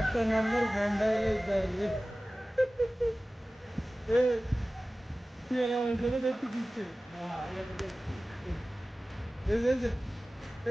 একটা নম্বর ফোনটা দেখতে দিচ্ছে এই যে, এই যে,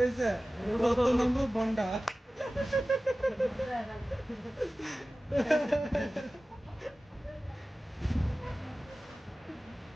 এই যে, কত নম্বর বন্ডা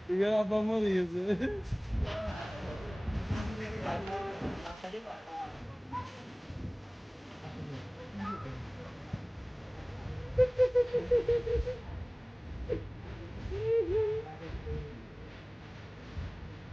Ikaw apa mo rin